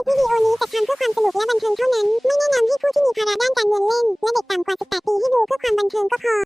ลิปวิดีโอนี้จัดทำเพื่อความสนุกและบันเทิงเท่านั้น ไม่แนะนำให้ผู้ที่มีภาระด้านการเงินเล่น และเด็กต่ำกว่า 18 ปีให้ดูเพื่อความบันเทิงก็พอ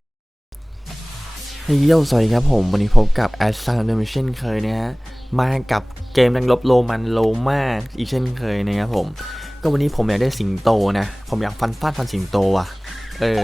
เฮ้ยโยสวัสดีครับผม วันนี้พบกับแอดซังเดมิเช่นเคยนะฮะ มากับเกมนังลบโลมันโลมาอีกเช่นเคยนะครับผม ก็วันนี้ผมอยากได้สิงโตนะ ผมอยากฟันฟาดฟันสิงโตอะ เออ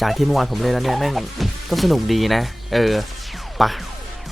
จากที่เมื่อวานผมเล่นแล้วเนี่ยแม่งก็สนุกดีนะ เออปะ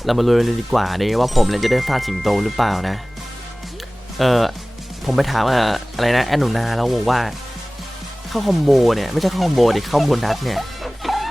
เรามาเลยเลยดีกว่าดีว่าผมเนี่ยจะได้ฟาดสิงโตหรือเปล่านะ เออ ผมไปถามอะไรนะแอนหนูนาแล้วบอกว่าเข้าคอมโบเนี่ยไม่ใช่เข้าคอมโบดิเข้าโบนัสเนี่ย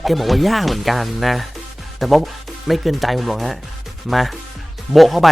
แกบอกว่ายากเหมือนกันนะ แต่ว่าไม่เกินใจผมหรอกฮะมาโบเข้าไป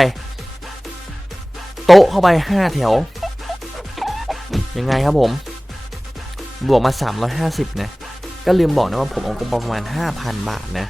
โต๊ะเข้าไปห้าแถว ยังไงครับผม บวกมา 350 นะ ก็ลืมบอกนะว่าผมเอาประมาณ 5,000 บาทนะ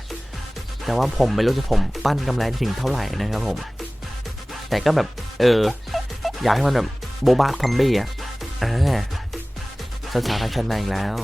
แต่ว่าผมไม่รู้จะผมปั้นกำไรถึงเท่าไหร่นะครับผม แต่ก็แบบ เออ อยากให้มันแบบ โบบาพัมบี้อะอ่าสถานชันมาอีกแล้ว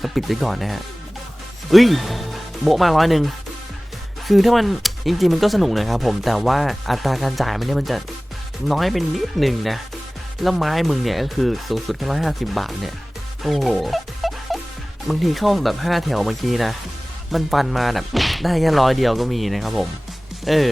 ก็ปิดไว้ก่อนนะฮะอุ้ยโบมาร้อยหนึ่งคือถ้ามันจริงๆมันก็สนุกนะครับผมแต่ว่าอัตราการจ่ายมันเนี่ยมันจะน้อยเป็นนิดหนึ่งนะ แล้วไม้มึงเนี่ยก็คือสูงสุดแค่ร้อยห้าสิบบาทเนี่ย โอ้โหบางทีเข้าแบบห้าแถวเมื่อกี้นะ มันฟันมาแบบได้แค่ร้อยเดียวก็มีนะครับผม เออ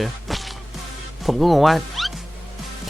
ผมก็งงว่า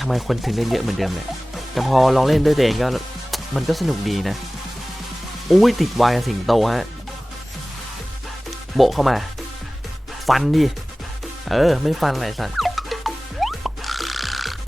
ทำไมคนถึงเล่นเยอะเหมือนเดิมเนี่ยแต่พอลองเล่นด้วยตัวเองก็มันก็สนุกดีนะ อุ้ยติดวายสิงโตฮะ โบเข้ามา ฟันดิ เออ ไม่ฟันอะไรสัตว์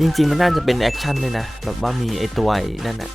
จริง ๆ มันน่าจะเป็นแอคชั่นเลยนะ แบบว่ามีไอตัวนั่นน่ะ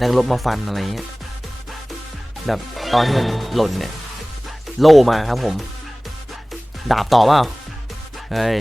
นักรบมาฟันอะไรเงี้ย แบบตอนที่มันหล่นเนี่ย โล่มาครับผม ดาบต่อเปล่า เฮ้ย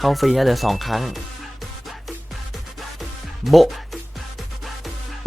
เข้าฟรีนะเหลือสองครั้ง โบ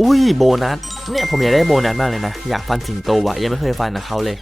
อุ้ยโบนัส เนี่ยผมอยากได้โบนัสมากเลยนะ อยากฟันสิงโตวะยังไม่เคยฟันกับเขาเลย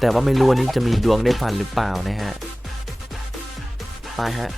แต่ว่าไม่รู้วันนี้จะมีดวงได้ฟันหรือเปล่านะฮะ ไปฮะ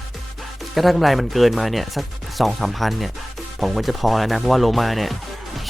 ก็ถ้ากำไรมันเกินมาเนี่ย สักสองสามพันเนี่ย ผมก็จะพอแล้วนะ เพราะว่าโลมาเนี่ย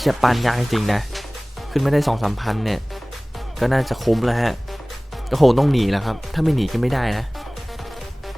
จะปันยากจริงนะ ขึ้นไม่ได้สองสามพันเนี่ย ก็น่าจะคุ้มแล้วฮะก็คงต้องหนีแล้วครับ ถ้าไม่หนีก็ไม่ได้นะ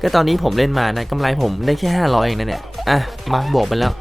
ก็ตอนนี้ผมเล่นมานะกำไรผมได้แค่ห้าร้อยเองนะเนี่ย อะ มาบวกไปแล้ว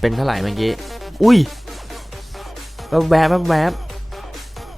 เป็นเท่าไหร่เมื่อกี้ อุ้ยแวบแวบแวบแวบ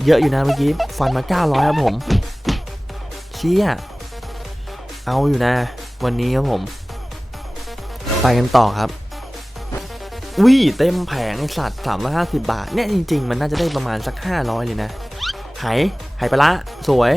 เยอะอยู่นะเมื่อกี้ฟันมา 900 ครับผม เชี่ย เอาอยู่นะ วันนี้ครับผม ไปกันต่อครับวิเต็มแผงไอสัตว์350บาท เนี่ยจริง ๆ มันน่าจะได้ประมาณสัก500เลยนะไหไหไปละ สวย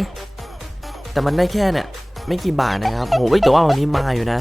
แต่มันได้แค่เนี่ย ไม่กี่บาทนะครับโหเว้ยแต่ว่าวันนี้มาอยู่นะ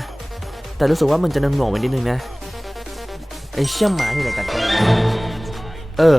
แต่รู้สึกว่ามันจะนหน่วงไปนิดนึงนะไอเชี่ยหมาที่ไหนกันเออ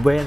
เวน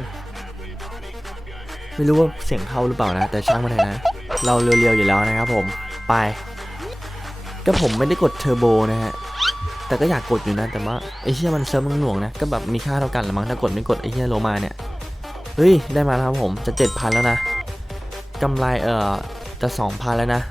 ไม่รู้ว่าเสียงเข้าหรือเปล่านะ แต่ช่างมันเถอะนะ เราเรียวๆอยู่แล้วนะครับผมไป ก็ผมไม่ได้กดเทอร์โบนะฮะแต่ก็อยากกดอยู่นะ แต่ว่าไอเชี่ยมันเซิร์ฟมันหน่วงนะก็แบบมีค่าเท่ากันละมั้งถ้ากดไม่กดไอเชี่ยโลมาเนี่ยเฮ้ยได้มาแล้วครับผมจะ7,000แล้วนะกำไรเอ่อจะ2,000แล้วนะ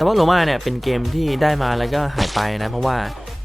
แต่ว่าโลมาเนี่ยเป็นเกมที่ได้มาแล้วก็หายไปนะ เพราะว่า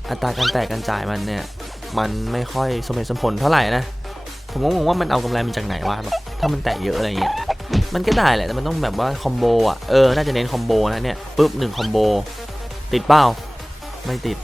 อัตราการแตกการจ่ายมันเนี่ยมันไม่ค่อยสมเหตุสมผลเท่าไหร่นะ ผมก็งงว่ามันเอากำไรมาจากไหนวะแบบถ้ามันแตกเยอะอะไรเงี้ยมันก็ได้แหละแต่มันต้องแบบว่าคอมโบอะเออน่าจะเน้นคอมโบนะเนี่ยปุ๊บหนึ่งคอมโบติดเป้าไม่ติด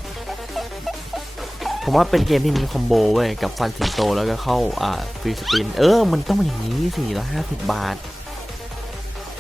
ผมว่าเป็นเกมที่มีคอมโบเว้ยกับฟันสิงโตแล้วก็เข้าอ่าฟรีสปินเออมันต้องอย่างนี้สี่ร้อยห้าสิบบาท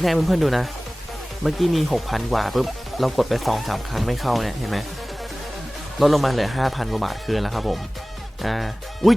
แน่เพื่อนๆดูนะ เมื่อกี้มีหกพันกว่าปุ๊บเรากดไปสองสามครั้งไม่เข้าเนี่ยเห็นไหมลดลงมาเหลือห้าพันกว่าบาทคืนแล้วครับผม อ่า อุ้ย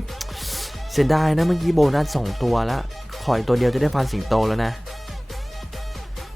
เสียดายนะเมื่อกี้โบนัสสองตัวแล้วขอยตัวเดียวจะได้ฟันสิงโตแล้วนะ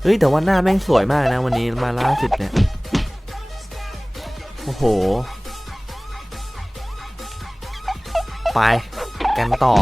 เฮ้ย แต่ว่าหน้าแม่งสวยมากนะวันนี้มาล่าสุดเนี่ย โอ้โห ไปกันต่อ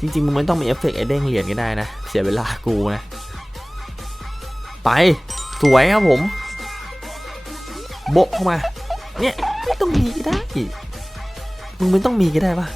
จริงๆมึงไม่ต้องมีเอฟเฟกต์ไอเด้งเหรียญก็ได้นะ เสียเวลากูนะ ไปสวยครับผม โบเข้ามา เนี่ยไม่ต้องมีก็ได้มึงไม่ต้องมีก็ได้ปะ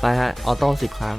ไปฮะออโต้สิบครั้ง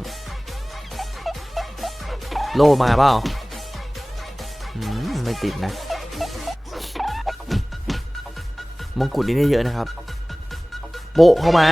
โลมาเปล่าอืมไม่ติดนะมงกุฎนี่ได้เยอะนะครับ โบเข้ามา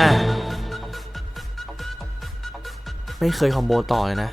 ไม่เคยคอมโบต่อเลยนะ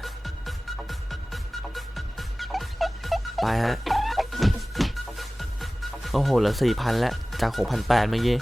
ฮะ โอ้โห เหลือสี่พันแล้ว จาก6,800เมื่อกี้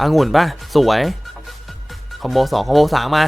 อางุ่นป่ะ สวย คอมโบ2คอมโบ3มมา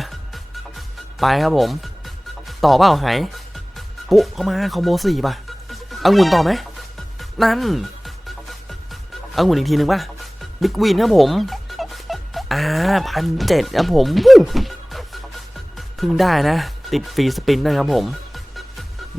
ไปครับผม ต่อเปล่าหายปุ๊เข้ามา คอมโบ4ป่ะอางุ่นต่อไหม นั่นอางุ่นอีกทีหนึ่งป่ะ บิ๊กวินครับผม อ่าพันเจ็ดครับผมวู้เพิ่งได้นะ ติดฟรีสปินด้วยครับผม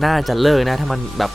น่าจะเลิกนะ ถ้ามันแบบ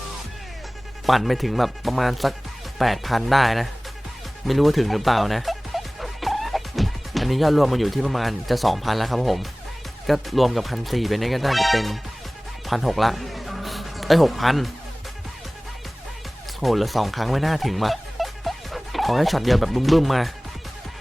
ปั่นไปถึงแบบประมาณสัก 8,000 ได้นะ ไม่รู้ว่าถึงหรือเปล่านะ อันนี้ยอดรวมมันอยู่ที่ประมาณจะ 2,000 แล้วครับผม ก็รวมกับพันสี่ไปนี่ก็น่าจะเป็นพันหกละเอ้ยหกพันโหเหลือสองครั้งไม่น่าถึงมาขอแค่ช็อตเดียวแบบบึ้มๆมา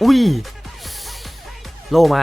อุ้ย โลมา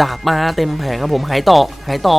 ดาบมาเต็มแผงครับผมหายต่อหายต่อ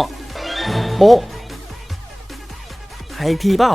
โป๊ะหาย อีกทีเปล่า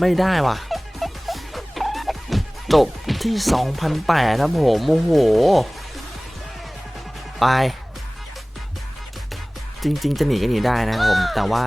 ไม่ได้ว่ะ จบที่ 2,008ครับผมโอ้โห ไป จริง ๆ จะหนีก็หนีได้นะครับผม แต่ว่า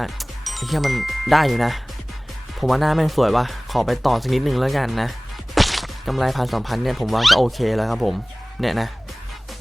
ไอ้เหี้ยมันได้อยู่นะ ผมว่าหน้าแม่งสวยว่ะ ขอไปต่อสักนิดนึงแล้วกันนะกำไรพันสองพันเนี่ยผมว่าก็โอเคแล้วครับผม เนี่ยนะ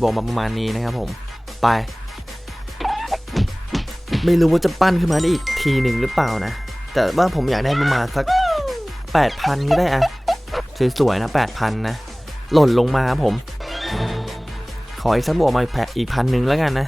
บวกมาประมาณนี้นะครับผม ไป ไม่รู้ว่าจะปั้นขึ้นมาได้อีกทีหนึ่งหรือเปล่านะ แต่ว่าผมอยากได้ประมาณสัก 8,000ก็ได้อะสวยๆนะ 8,000 นะ หล่นลงมาครับผม ขออีกสักบวกมาแผอีกพันหนึ่งแล้วกันนะ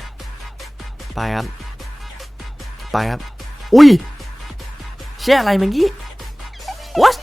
ไปครับ ไปครับ อุ้ยเชื่ออะไรเมื่อกี้ what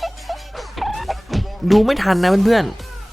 ดูไม่ทันนะเพื่อน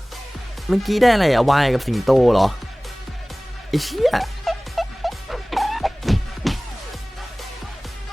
ๆเมื่อกี้ได้อะไรอะวายกับสิงโตเหรอไอ้เชี่ย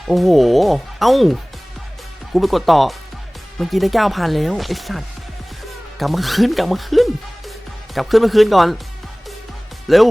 โอ้โห เอ้า กูไปกดต่อ เมื่อกี้ได้เก้าพันแล้ว ไอ้สัตว์ กลับมาคืนกลับมาคืนกลับขึ้นมาคืนก่อน เร็ว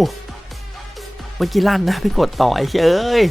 เมื่อกี้ลั่นนะไปกดต่อไอ้เชยเอ้ย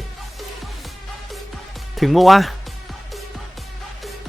ถึงเมื่อวะ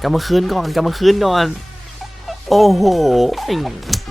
กลับมาคืนก่อนกลับมาคืนก่อน โอ้โหไอ้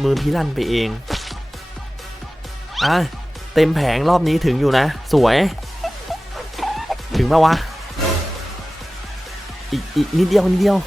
มือพี่ลั่นไปเอง อะเต็มแผงรอบนี้ถึงอยู่นะ สวย ถึงปะวะ อีกอีกนิดเดียวนิดเดียว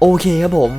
โอเคครับผม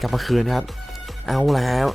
กลับมาคืนครับ เอาแล้ว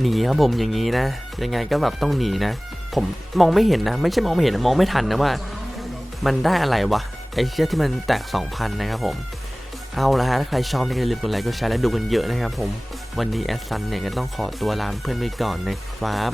หนีครับผมอย่างนี้นะ ยังไงก็แบบต้องหนีนะ ผมมองไม่เห็นนะ ไม่ใช่มองไม่เห็นนะมองไม่ทันนะว่า มันได้อะไรวะไอ้เชี่ยที่มันแตก 2,000 นะครับผม เอาละฮะ ถ้าใครชอบนี่ก็อย่าลืมกดไลค์ กดแชร์และดูกันเยอะนะครับผม วันนี้แอดซันเนี่ยก็ต้องขอตัวลาเพื่อนไปก่อนนะครับ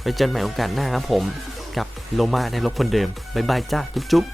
ไว้เจอกันใหม่โอกาสหน้าครับผม กับโลมาในรบคนเดิมบายบายจ้าจุ๊บ